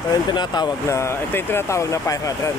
Ito yung tinatawag na, ito yung tinatawag na fire hydrant.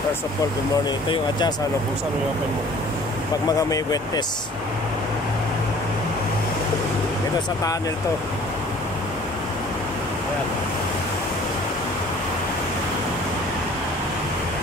First of all, good morning. Ito yung adjust, ano, kung saan yung open mo. Pag mga may wet test. Ito sa tunnel to. Ayan.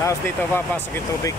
Tapos dito papasok yung tubig.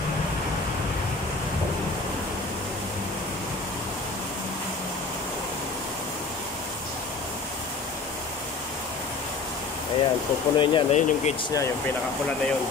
Ayan, pupunuin yan. Ayun yung gauge niya, yung pinakapula na yun.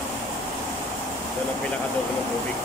Doon ang pinakadulo ng tubig.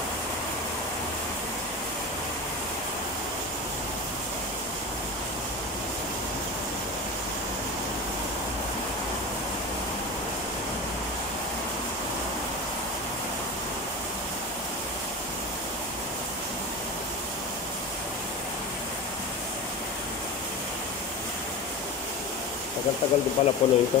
Tagal-tagal din pala puno ito.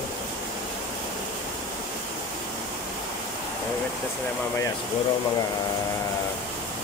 May wet test na mamaya. Siguro mga uh,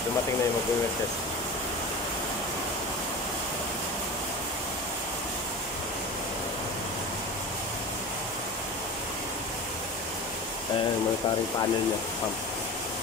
dumating na yung mag-wet test. Ayan, monitoring panel niya. Pump.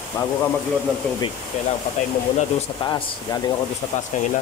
Bago ka mag-load ng tubig, kailangan patayin mo muna doon sa taas. Galing ako doon sa taas kanina.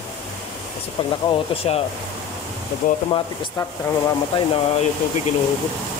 Kasi pag naka-auto siya, nag-automatic start, kang namamatay na yung tubig inuhugot.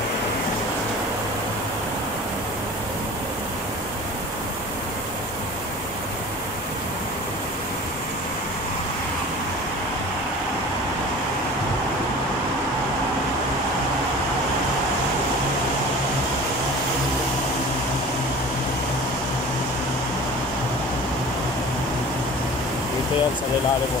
Yan sa nilalim mo.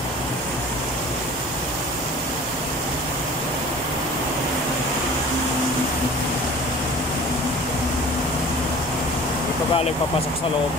Dito galing papasok sa loob.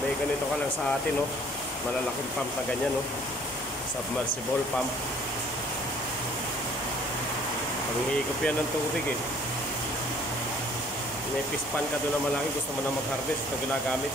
May ganito ka lang sa atin, no? Malalaking pump na ganyan, no? Submersible pump. Pag hihigop yan ng tubig, eh. May pispan ka doon na malaki, gusto mo na mag-harvest, ito ginagamit.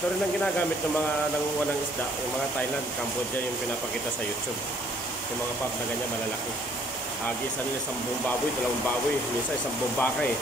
Ito rin ang ginagamit ng mga nanguha ng isda, yung mga Thailand, Cambodia, yung pinapakita sa YouTube. Yung mga pump na ganyan, malalaki. Agisan nila isang buong baboy, dalawang baboy, minsan isang buong baka, eh.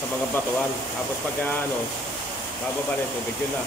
Sa mga batuan. Tapos pag, ah, ano, bababa na yung tubig na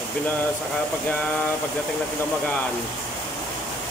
pag bina, saka pag, uh, pagdating natin ng magaan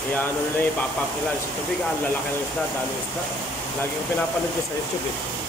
iano nila eh, papap nila. Sa tubig ang lalaki ng isda, daming isda. Lagi ko pinapanood ko sa YouTube eh